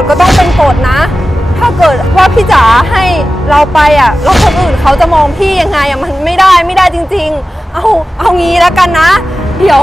ฎก็ต้องเป็นกฎนะ ถ้าเกิดว่าพี่จ๋าให้เราไปอะแล้วคนอื่นเขาจะมองพี่ยังไงอะมันไม่ได้ไม่ได้จริง ๆ เอาเอางี้แล้วกันนะ เดี๋ยว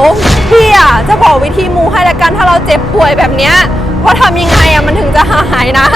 พี่อะจะบอกวิธีมูให้แล้วกันถ้าเราเจ็บป่วยแบบเนี้ยว่าทำยังไงอะมันถึงจะหายนะ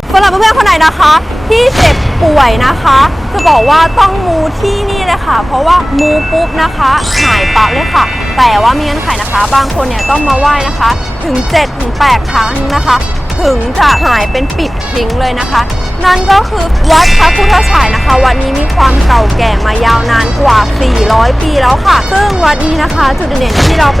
สำหรับเพื่อนๆคนไหนนะคะ ที่เจ็บป่วยนะคะ จะบอกว่าต้องมูที่นี่เลยค่ะ เพราะว่ามูปุ๊บนะคะหายปั๊บเลยค่ะ แต่ว่ามีเงื่อนไขนะคะ บางคนเนี่ยต้องมาไหว้นะคะ ถึง7ถึง8ครั้งนะคะ ถึงจะหายเป็นปิดทิ้งเลยนะคะ นั่นก็คือวัดพระพุทธฉายนะคะวัดนี้มีความเก่าแก่มายาวนานกว่า 400 ปีแล้วค่ะ ซึ่งวัดนี้นะคะ จุดเด่นที่เราไป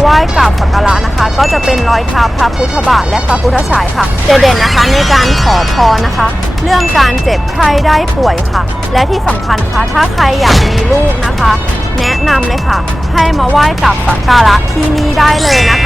ไหว้กราบสักการะนะคะ ก็จะเป็นรอยเท้าพระพุทธบาทและพระพุทธฉายค่ะเด่นๆนะคะในการขอพรนะคะ เรื่องการเจ็บไข้ได้ป่วยค่ะ และที่สำคัญค่ะถ้าใครอยากมีลูกนะคะ แนะนำเลยค่ะ ให้มาไหว้กับสักการะที่นี่ได้เลยนะคะ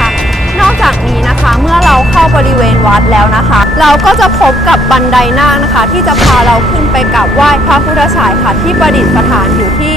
นะคะ เมื่อเราเข้าบริเวณวัดแล้วนะคะ เราก็จะพบกับบันไดนาคนะคะ ที่จะพาเราขึ้นไปกราบไหว้พระพุทธฉายค่ะที่ประดิษฐานอยู่ที่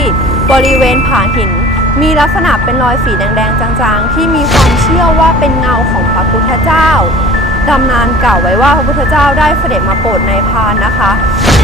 บริเวณผาหิน มีลักษณะเป็นรอยสีแดงๆจางๆ ที่มีความเชื่อว่าเป็นเงาของพระพุทธเจ้าตำนานกล่าวไว้ว่าพระพุทธเจ้าได้เสด็จมาโปรดนายพรานนะคะ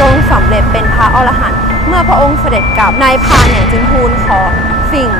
จงสำเร็จเป็นพระอรหันต์เมื่อพระองค์เสด็จกลับนายพรานเนี่ยจึงทูลขอสิ่ง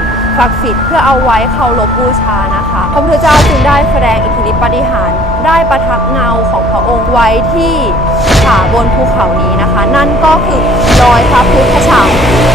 ศักดิ์สิทธิ์เพื่อเอาไว้เคารพบูชานะคะพระพุทธเจ้าจึงได้แสดงอิทธิฤทธิปฏิหารได้ประทับเงาของพระองค์ไว้ที่ผาบนภูเขานี้นะคะ นั่นก็คือรอยพระพุทธฉา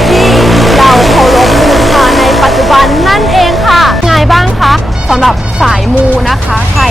ที่เราเคารพบูชาในปัจจุบันนั่นเองค่ะไงบ้างคะสำหรับสายมูนะคะ ใคร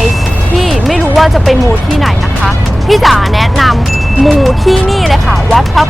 ที่ไม่รู้ว่าจะไปมูที่ไหนนะคะพี่จ๋าแนะนำมูที่นี่เลยค่ะวัดพระ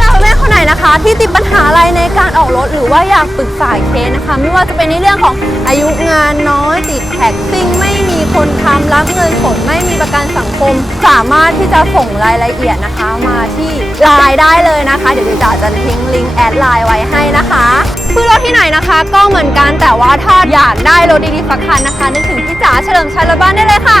รือว่าอยากปรึกษาเคสนะคะ ไม่ว่าจะเป็นในเรื่องของอายุงานน้อยติดแท็กซิ่งไม่มีคนทำรับเงินสดไม่มีประกันสังคม สามารถที่จะส่งรายละเอียดนะคะ มาที่ไลน์ได้เลยนะคะ เดี๋ยวจ๋าจะทิ้งลิงก์แอดไลน์ไว้ให้นะคะซื้อรถที่ไหนนะคะ ก็เหมือนกันแต่ว่าถ้าอยากได้รถดีๆสักคันนะคะนึกถึงพี่จ๋าเฉลิมชัยรถบ้านได้เลยค่ะ